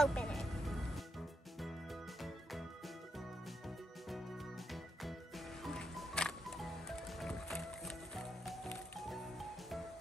open it.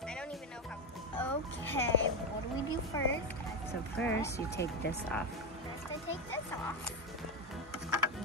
I don't even know how. Okay, what do we do first? So first you take this off. First I take this off.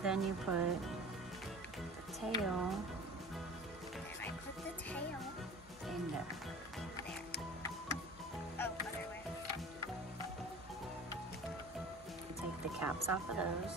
Then you put the tail And I put the tail in there. there. The caps off of those.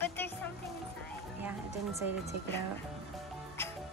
But there's something inside. Yeah, it didn't say to take it out.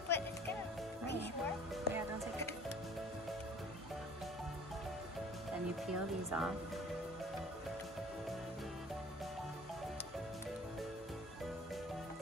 But it's gonna. Are you sure? Yeah, don't take it. Then you peel these off.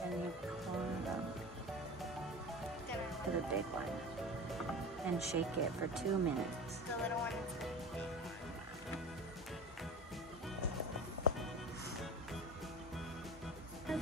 And you pour it up to the big one and shake it for two minutes. The little one.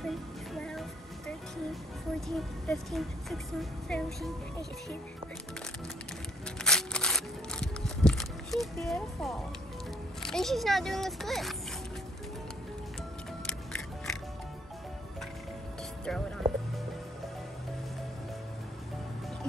Eleven, twelve, thirteen, fourteen, fifteen, sixteen, seventeen, eighteen. She's beautiful. And she's not doing the splits. Just throw it on.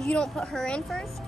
You don't put her in first?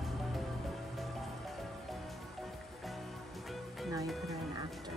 Now you put her in after.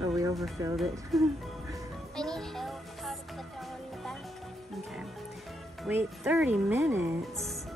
Oh, we overfilled it. I need help how to clip it on the back. okay. Wait 30 minutes.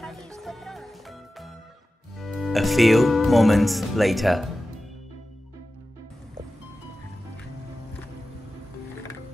How do you clip it on? A few moments later.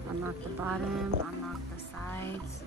Unlock the bottom, unlock the sides.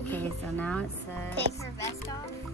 Okay, so now it Take says, her vest off.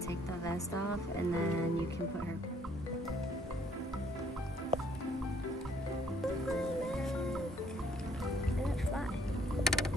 Yeah, take the vest off and then you can put her,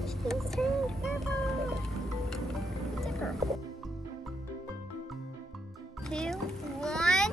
She's turned purple. Dipper. Two, one.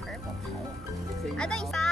Purple. I thought you five.